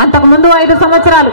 అంతకుముందు ఐదు సంవత్సరాలు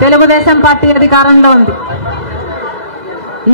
తెలుగుదేశం పార్టీ అధికారంలో ఉంది.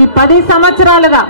ఈ పది సంవత్సరాలుగా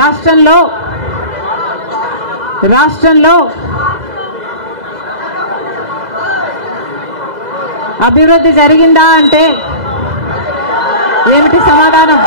రాష్ట్రంలో రాష్ట్రంలో అభివృద్ధి జరిగిందా అంటే ఏమిటి సమాధానం?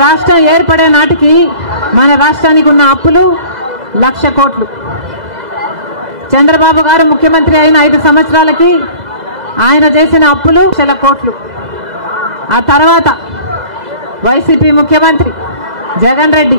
రాష్ట్రం ఏర్పడే నాటికి మన రాష్ట్రానికి ఉన్న అప్పులు లక్ష కోట్లు. చంద్రబాబు గారు ముఖ్యమంత్రి అయిన ఐదు సంవత్సరాలకి ఆయన చేసిన అప్పులు లక్షల కోట్లు. ఆ తర్వాత వైసీపీ ముఖ్యమంత్రి జగన్ రెడ్డి.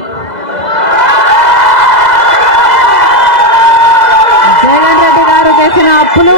జగన్ రెడ్డి గారు చేసిన అప్పులు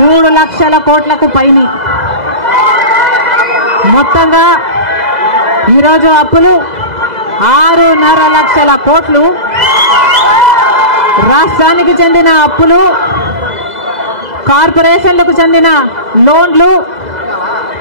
మూడు లక్షల కోట్లకు పైని. మొత్తంగా ఈరోజు అప్పులు ఆరున్నర లక్షల కోట్లు. రాష్ట్రానికి చెందిన అప్పులు కార్పొరేషన్లకు చెందిన లోన్లు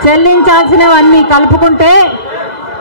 చెల్లించాల్సినవన్నీ కలుపుకుంటే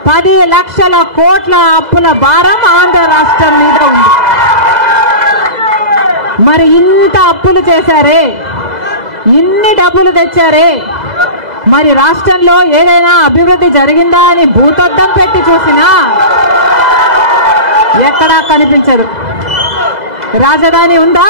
పది లక్షల కోట్ల అప్పుల భారం ఆంధ్ర రాష్ట్రం మీద ఉంది. మరి ఇంత అప్పులు చేశారే? ఇన్ని డబ్బులు తెచ్చారే? మరి రాష్ట్రంలో ఏదైనా అభివృద్ధి జరిగిందా అని భూతద్దం పెట్టి చూసినా ఎక్కడా కనిపించదు. రాజధాని ఉందా?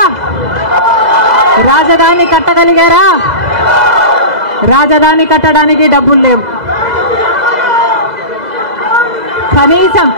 రాజధాని కట్టగలిగారా? రాజధాని కట్టడానికి డబ్బులు లేవు. కనీసం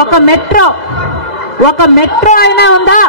ఒక మెట్రో ఒక మెట్రో అయినా ఉందా?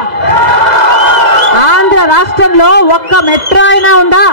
ఆంధ్ర రాష్ట్రంలో ఒక్క మెట్రో అయినా ఉందా?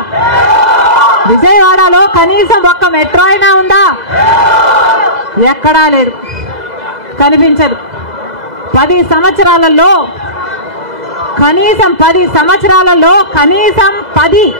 విజయవాడలో కనీసం ఒక్క మెట్రో అయినా ఉందా? ఎక్కడా లేదు. కనిపించదు. పది సంవత్సరాలలో కనీసం పది సంవత్సరాలలో కనీసం పది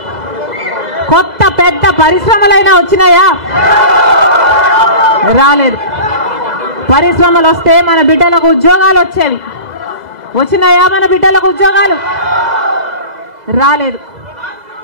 కొత్త పెద్ద పరిశ్రమలైనా వచ్చినాయా? రాలేదు. పరిశ్రమలు వస్తే మన బిడ్డలకు ఉద్యోగాలు వచ్చేవి. వచ్చినాయా మన బిడ్డలకు ఉద్యోగాలు? రాలేదు.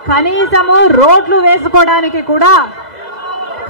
కనీసము రోడ్లు వేసుకోవడానికి కూడా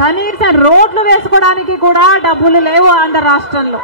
కనీసం రోడ్లు వేసుకోవడానికి కూడా డబ్బులు లేవు ఆంధ్ర రాష్ట్రంలో.